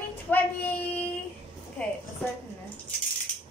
2020! Okay, let's open this.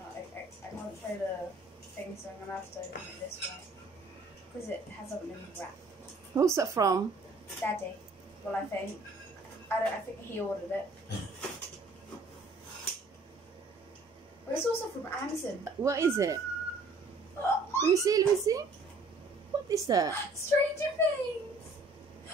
Oh, I, I, I can't show the thing, so I'm gonna have to open it this way. Because it hasn't been wrapped. Who's that from? Daddy. Well, I think. I don't. I think he ordered it. But it's also from Amazon. What is it? Let me see, let me see. What is that? Stranger Things.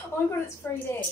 Oh my god, it's 3D. They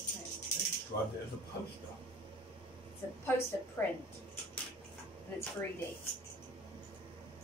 described it as a poster. A poster print, and it's 3D.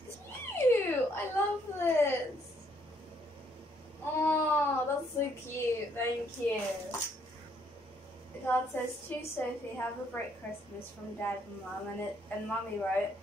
It's cute. I love this. Oh, that's so cute. Thank you. The card says to Sophie, "Have a great Christmas from Dad and Mum," and it and Mummy wrote,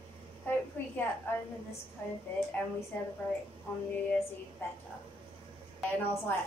"Hope we get over this COVID and we celebrate on New Year's Eve better." And I was like,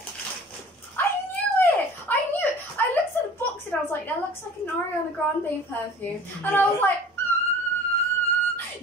I knew it! I knew it! I looked at the box and I was like, that looks like an Ariana Grande perfume. And I was like,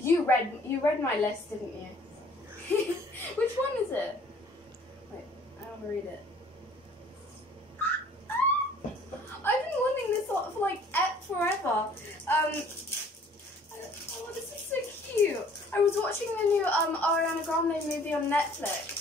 you read you read my list, didn't you? Which one is it? Wait, I don't want to read it. I've been wanting this for for, like forever. Um, oh, this is so cute. I was watching the new um Ariana Grande movie on Netflix.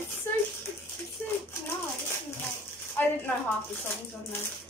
It's so it's so nice. I didn't know half the songs on there.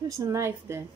There's a knife there.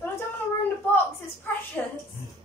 But I don't want to ruin the box. It's precious.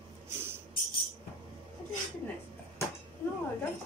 Oh, goodness. No, I don't.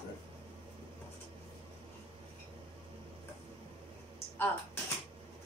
Ah.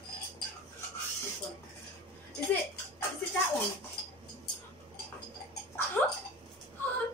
This one. Is it? Is it that one?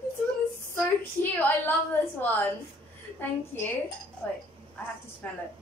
this one is so cute. I love this one. Thank you. Wait, I have to smell it.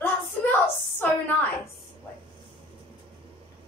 That smells so nice. Wait.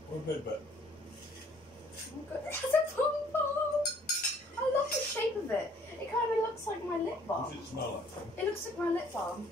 What a bit, but Oh my god, it has a pom pom. I love the shape of it. It kind of looks like my lip balm. what balm. does it smell like? It looks like my lip balm.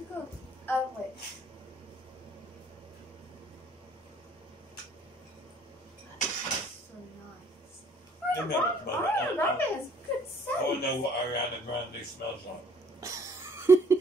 Oh god. Oh wait. So nice. Let Oh, me have a smell. Ariana Grande has good I scent. want to know what Ariana Grande smells like.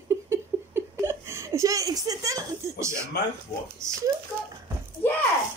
What's it, a mouthwash? Sugar. Yeah,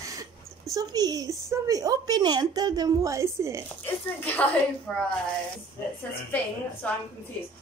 Sophie, Sophie, open it and tell them what is it. it's a go prize. It says thing, so I'm confused.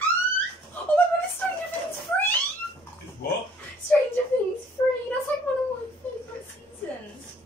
Ah! Oh my god, it's Stranger Things free! It's what? Stranger Things free. That's like one of my favorite seasons.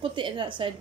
Put it outside.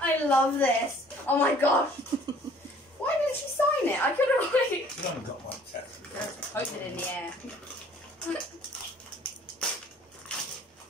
I love this. Oh my gosh. Why didn't she sign it? I could have already You haven't got my text. Posted in the air.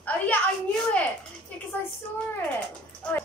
oh yeah, I knew it because I saw it. Oh wait,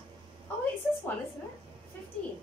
oh wait, it's this one, isn't it? Fifteen.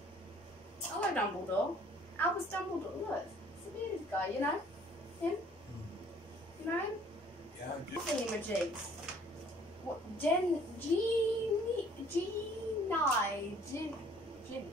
Oh, Hello, Dumbledore. Albus Dumbledore. Look, it's the bearded guy. You know him. Hmm. You know him. Yeah, I do. Thingamajigs. What? Gen. Genie. Genie. Gin. Gin.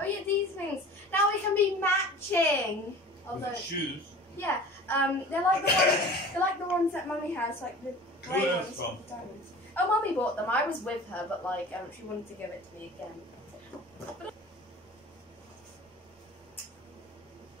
Oh yeah, these things. Now we can be matching. Although, With shoes. Yeah, um, they're like the ones. They're like the ones that Mummy has, like the grey ones. from? with Diamonds. Oh, Mummy bought them. I was with her, but like, um, she wanted to give it to me again.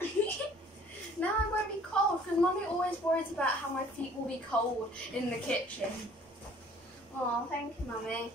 now I won't be cold because Mummy always worries about how my feet will be cold in the kitchen. Oh, thank you, Mummy.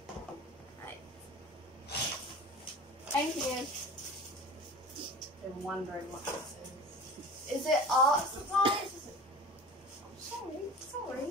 Right. Thank you. Been wondering what this is. Is it art supplies? Is it... I'm sorry, sorry.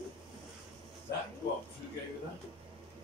That what? Who gave you that?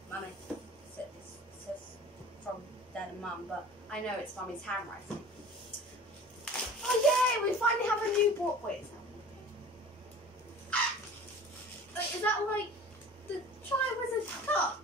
Mummy. It says, it says from Dad and Mum, but I know it's Mummy's handwriting. Oh yay! We finally have a new book. Wait, is that Wait, is that like the child with a cup?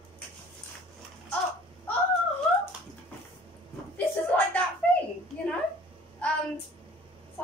Oh, oh! This is like that thing, you know? Um, it's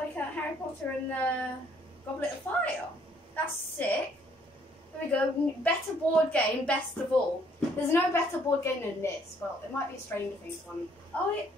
like uh, Harry Potter and the Goblet of Fire. That's sick. There we go. Better board game, best of all. There's no better board game than this. Well, it might be a Stranger Things one. Oh, it.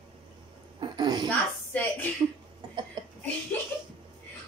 That's sick.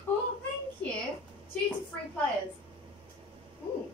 oh, thank you. Two to three players. Ooh.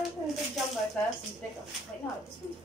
open the big and bigger. Wait, no, this one.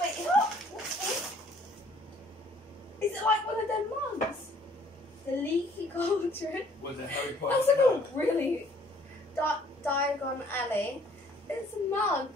Wait, oh? Is it like one of them mugs? The leaky cauldron. Was it Harry Potter? That's like a really di- Diagon Alley. It's a mug.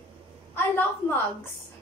I love mugs.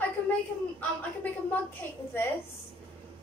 I could make a um I could make a mug cake with this.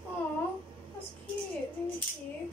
Oh, that's cute. Thank you.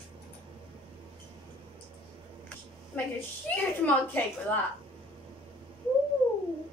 Make a huge mug cake with that. Ooh,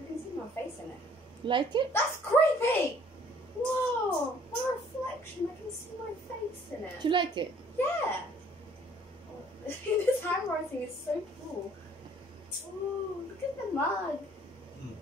I can see my face in it. Like it? That's creepy. Whoa, what a reflection! I can see my face in it. Do you like it? Yeah. this handwriting is so cool. Oh, look at the mug. Mm.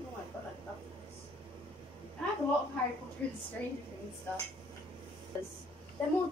Oh my god, I love this. I have a lot of Harry Potter and Stranger Things stuff. They're more.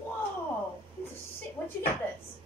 Whoa! These are sick. Where'd you get this?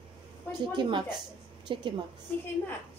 Where'd TK where did you Maxx. get this? Check him out. TK Maxx.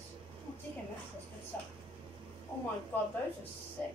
Oh, Maxx has stuff. Oh my god, those are sick.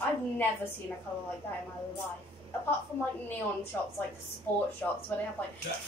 I've never seen a colour like that in my life. Apart from like neon shops, like sport shops, where they have like, That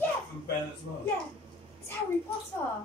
yeah, from Ben as well. yeah, it's Harry Potter.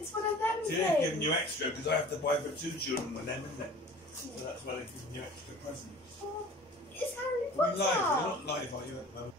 It's one of them See, they're giving you extra because I have to buy for two children with them, isn't it? So that's why they're giving you extra presents. Oh, it's Harry Are Potter. we live? You're not live, are you, at the moment?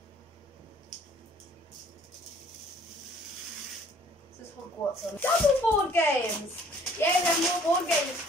This is Hogwarts on double board games. Yeah, there are more board games.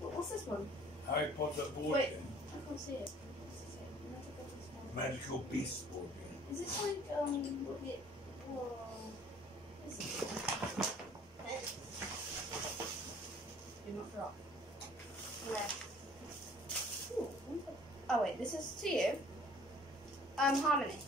What's this one? Harry Potter board Wait. game. I can't see it. Magical Beast board game. Is this like um? Whoa. This is. Do not drop. Where? Oh wait, this is to you. Um, Harmony.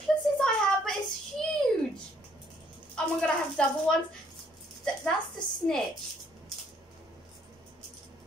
Look at I have, but it's huge. Oh my god, I have double ones. Th- that's the snitch.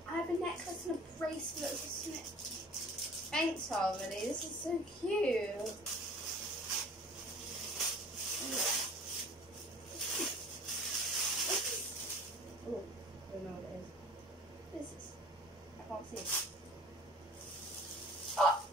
I have a necklace and a bracelet with a snitch. Thanks, Harmony. This is so cute. Oh, I don't know what it is. What is this? I can't see it. Oh!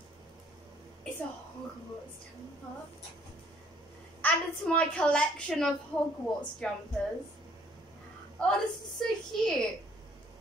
It's a Hogwarts jumper. Added to my collection of Hogwarts jumpers. Oh, this is so cute.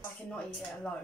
I cannot eat it alone.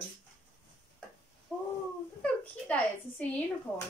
Oh, look how cute that is. It's a unicorn.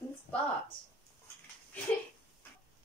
And its butt.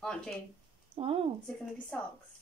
Aunt Jean, Oh. is it going to be socks?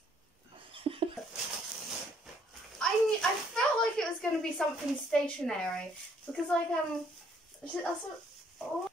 I I felt like it was going to be something stationery because like um oh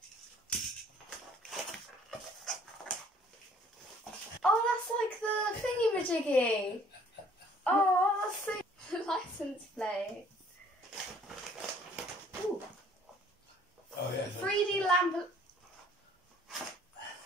oh that's like the thingy majiggy oh that's license plate Ooh, Oh, yeah. 3D lamp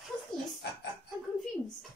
what's these I'm confused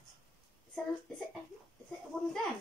is it is it is it one of them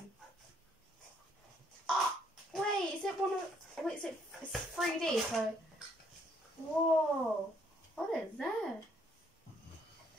Oh, wait, is it one of? Wait, is it? It's 3D, so. Whoa, what is that?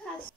That's.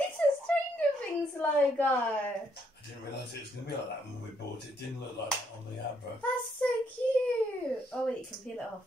It's a Stranger Things logo. I didn't realise it was going to be like that when we bought it. It didn't look like that on the advert. That's so cute. Oh wait, you can peel it off.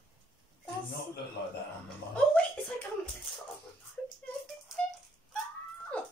It did not look like that on the line. Oh wait, it's like um. It's got a remote and everything.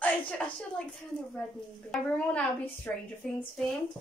I should, I should like turn it red and blue. My room will now be Stranger Things themed, so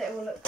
it will look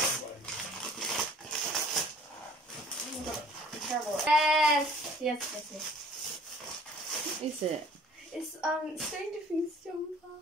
Oh my God, terrible. Yes, yes, yes, yes. Is it? It's um Stranger Things jumper.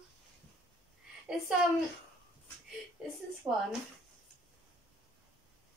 It's um it's this one.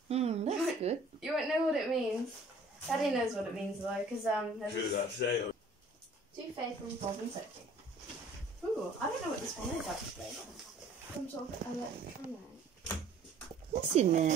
Hmm, that's good. You won't know what it means. Daddy knows what it means though, because um there's True that today. two faithful Bob and Sophie. Ooh, I don't know what this one is actually. Some sort of electronic. What's in there?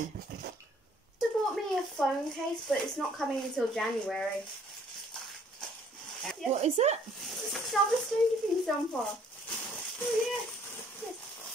They bought me a phone case, but it's not coming until January. Yes. What is it? This is another Stranger Things jumper. Oh yes,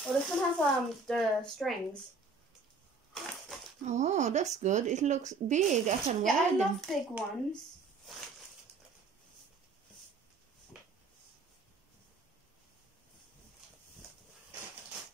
Well, this one has um the strings. Oh, that's good. It looks big. I can Yeah, I wear them. love big ones.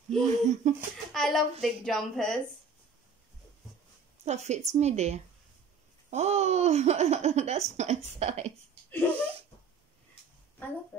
I love big jumpers. that fits me there. Oh, that's my size. I love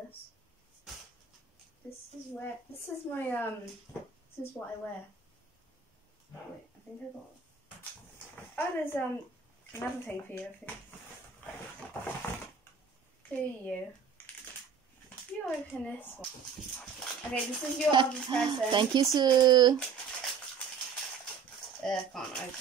this. Is where. This is my um. This is what I wear. Wait, I think I got. Oh, there's um another thing for you. I think. For you. You open this one. Okay, this is your other present. Thank you, Sue. Uh, can't open.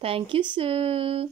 Thank you, Sue.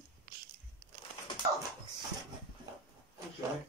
Okay.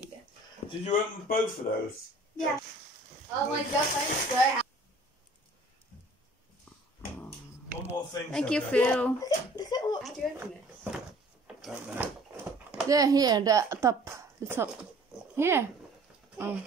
You go. Did you open both of those? Yeah. Oh my god, I'm so happy. One more thing. Thank you, Sarah. Phil. Look at, look at what. How do you open this? Don't know. There, here, the top, the top. Here. Oh.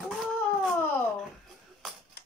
Whoa!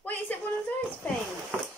Wait, is it one of those things?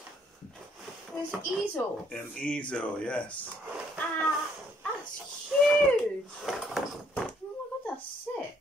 There's easel. An easel, yes. Ah, that's huge. Oh my god, that's sick.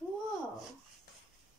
Whoa.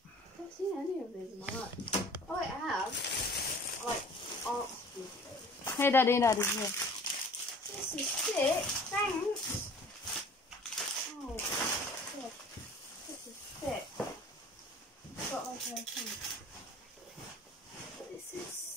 I've never seen any of these in my life. Oh, I have. Like, art pieces. Hey, Daddy, Daddy, here. This is sick. Thanks. This is sick. This is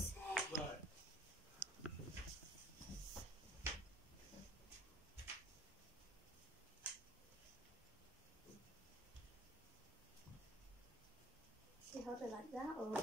hold it like that or like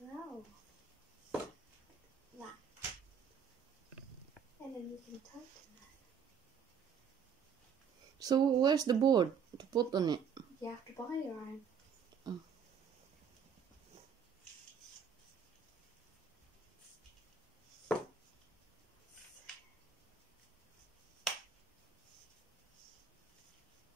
that or that. So, where's the board to put on it? You have to buy your own. Oh.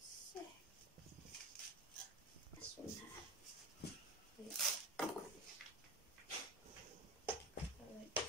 Sick. This one there. Wait. Oh, wait.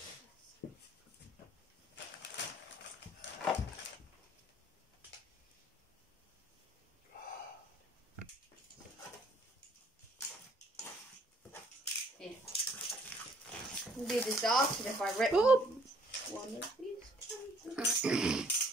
Here. It'd be a disaster if I ripped Boop. one of these pages.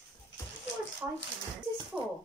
What a type in. Who's this for?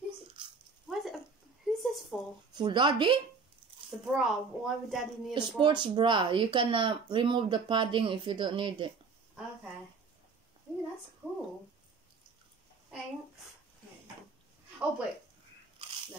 Who's why is it? A, who's this for? For Daddy? The bra. Why would Daddy need A a sports bra. You can uh, remove the padding if you don't need it. Okay. Ooh, that's cool. Thanks. Oh wait. No.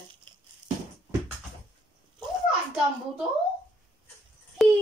All right, Dumbledore.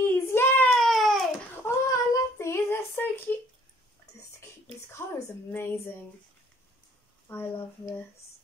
These, yay! Oh, I love these. They're so cute. This. This color is amazing. I love this.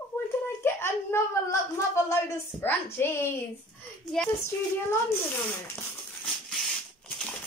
Oh, we're gonna get another lo- another load of scrunchies. Yes, the Studio London on it.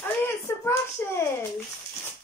Oh yeah, it's the brushes.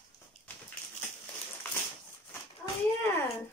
Oh yeah,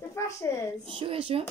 the brushes. Sure, sure.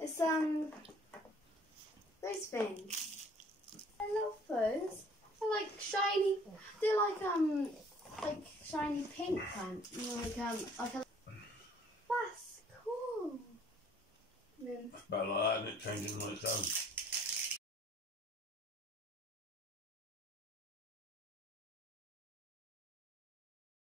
It's um those things. I love those. They're like shiny. They're like um like shiny pink know, like um like a. That's cool. About like it changing on its.